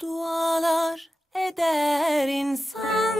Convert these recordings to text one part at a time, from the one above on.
Dualar eder insan.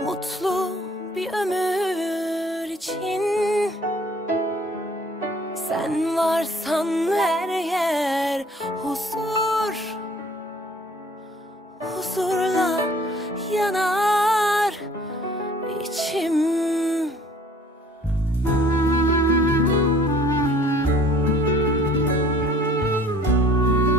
Mutlu bir ömür için. Sen varsan her yer huzur. Huzurla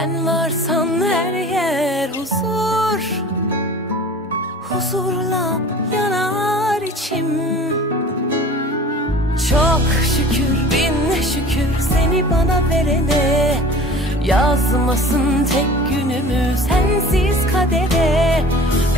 Sen varsan her yer huzur. Huzurla yanar içim. Çok şükür bin şükür seni bana verene. Yazmasın tek günümü sensiz kadere.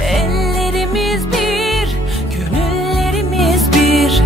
Ellerimiz bir, gönüllerimiz bir.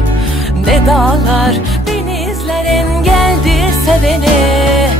Ne dağlar, denizler engeldir sevene.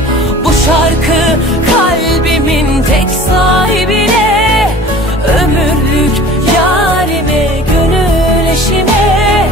Bu şarkı tek sahibine Ömürlük yarime, gönül eşime.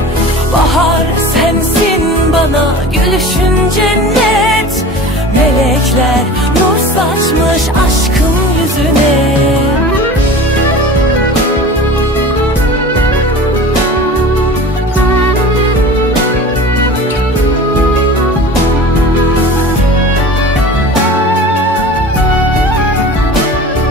Bahar sensin bana gülüşün cennet. Melekler nur saçmış aşkın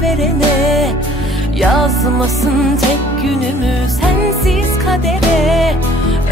verene Yazmasın tek günümü sensiz kadere.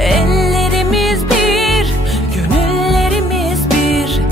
Ellerimiz bir, gönüllerimiz bir.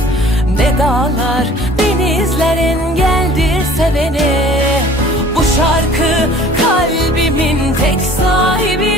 Ne dağlar, denizler engeldir sevene. Bu şarkı kalbimin tek sahibine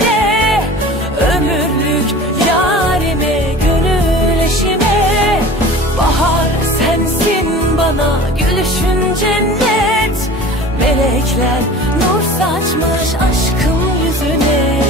Melekler nur saçmış aşkın yüzüne.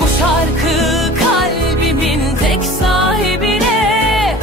Bu şarkı kalbimin tek sahibine.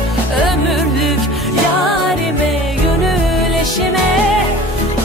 Ömürlük yarime gönül eşime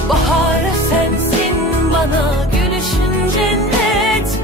Bahar sensin bana gülüşün cennet.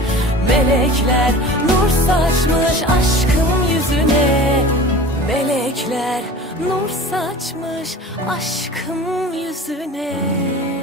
Melekler nur saçmış aşkın yüzüne. Melekler nur saçmış aşkın yüzüne